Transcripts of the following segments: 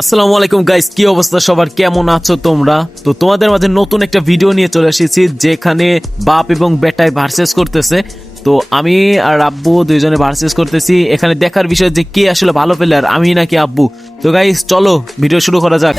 আসসালামু আলাইকুম গাইস কি অবস্থা? সবার কেমন আছো তোমরা? তো তোমাদের মাঝে নতুন একটা ভিডিও নিয়ে চলে এসেছি, যেখানে বাপ এবং বেটায় ভার্সেস করতেছে। তো আমি আর আব্বু দুইজনে ভার্সেস করতেছি। এখানে দেখার বিষয় যে কে আসলে ভালো প্লেয়ার আমি নাকি আব্বু? তো গাইস চলো ভিডিও শুরু করা যাক।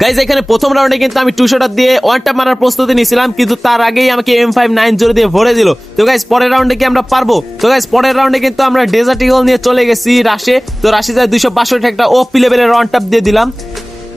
গাইজ এখানে প্রথম রাউন্ডে কিন্তু আমি টু শটার দিয়ে ওয়ান টাপ মারার প্রস্তুতি নিয়েছিলাম, কিন্তু তার আগেই আমাকে এম ফাইভ নাইন জোরে দিয়ে ভরে দিল। তো গাইজ পরের রাউন্ডে কি আমরা পারব? তো গাইজ পরের রাউন্ডে কিন্তু আমরা ডেজার্ট ইগল নিয়ে চলে গেছি রাশে তো রাশে যায় দুইশো বাষট্টি একটা ওপি লেভেলের ওয়ান টাপ দিয়ে দিলাম।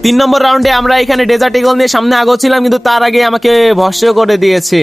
তিন নম্বর রাউন্ডে আমরা এখানে ডেজার্ট ইগল নিয়ে সামনে আগোছিলাম কিন্তু তার আগে আমাকে ভস্য করে দিয়েছে।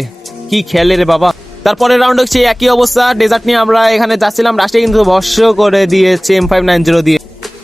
কি খেলে রে বাবা। তারপরের রাউন্ডে হচ্ছে একই অবস্থা। ডেজার্ট নিয়ে আমরা এখানে যাচ্ছিলাম রাশে কিন্তু ভস্য করে দিয়েছে এম ফাইভ নাইন জিরো দিয়ে।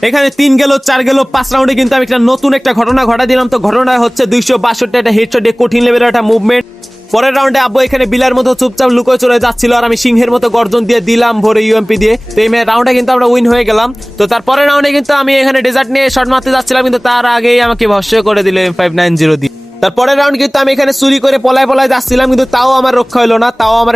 এখানে তিন গেল, চার গেল, পাঁচ রাউন্ডে কিন্তু আমি একটা নতুন একটা ঘটনা ঘটা দিলাম। তো ঘটনা হচ্ছে দুইশো বাষট্টি, একটা হেডশট কঠিন লেভেলের একটা মুভমেন্ট পরের রাউন্ডে আব্বু এখানে বিলার মতো চুপচাপ লুকোয় চলে যাচ্ছিল আর আমি সিংহের মতো গর্জন দিয়ে দিলাম ভরে ইউএমপি দিয়ে। তো এই রাউন্ডে কিন্তু আমরা উইন হয়ে গেলাম। তো তার পরের রাউন্ডে কিন্তু আমি এখানে ডেজার্ট নিয়ে শট মারতে যাচ্ছিলাম, কিন্তু তার আগেই আমাকে ভস্য করে দিল এম ফাইভ নাইন জিরো দিয়ে। তারপরের রাউন্ড কিন্তু আমি এখানে চুরি করে পলায় পলায় যাচ্ছিলাম, কিন্তু তাও আমার রক্ষা হলো না, তাও আমার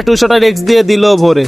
টু শটার এক্স দিয়ে দিল ভরে।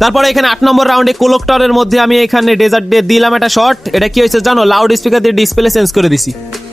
তারপরে এখানে আট নম্বর রাউন্ডে কোলকটরের মধ্যে আমি এখানে ডেজার্ট দিয়ে দিলাম একটা শর্ট এটা কি হয়েছে জানো? লাউড স্পিকার দিয়ে ডিসপ্লে চেঞ্জ করে দিছি।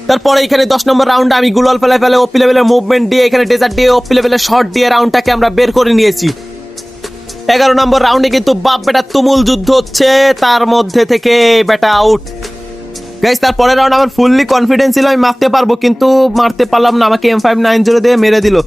তারপরে এখানে দশ নম্বর রাউন্ডে আমি গুলাল ফেলে ফেলে ওপি লেভেলের মুভমেন্ট দিয়ে এখানে ডেজার্ট দিয়ে ওপি লেভেলের শর্ট দিয়ে রাউন্ডটাকে আমরা বের করে নিয়েছি। এগারো নম্বর রাউন্ডে কিন্তু বাপ বেটা তুমুল যুদ্ধ হচ্ছে, তার মধ্যে থেকে বেটা আউট গাইস তারপরের রাউন্ড আমার ফুললি কনফিডেন্স ছিল, আমি মারতে পারব, কিন্তু মারতে পারলাম না। আমাকে এম ফাইভ নাইন জিরো দিয়ে মেরে দিল।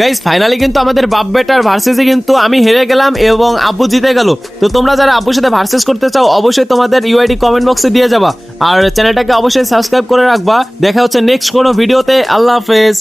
গাইস ফাইনালি কিন্তু আমাদের বাপ বেটার ভার্সেসে কিন্তু আমি হেরে গেলাম এবং আব্বু জিতে গেল। তো তোমরা যারা আব্বুর সাথে ভার্সেস করতে চাও, অবশ্যই তোমাদের ইউআইডি কমেন্ট বক্সে দিয়ে যাবা। আর চ্যানেলটাকে অবশ্যই সাবস্ক্রাইব করে রাখবা। দেখা হচ্ছে নেক্সট কোনো ভিডিওতে আল্লাহ হাফেজ।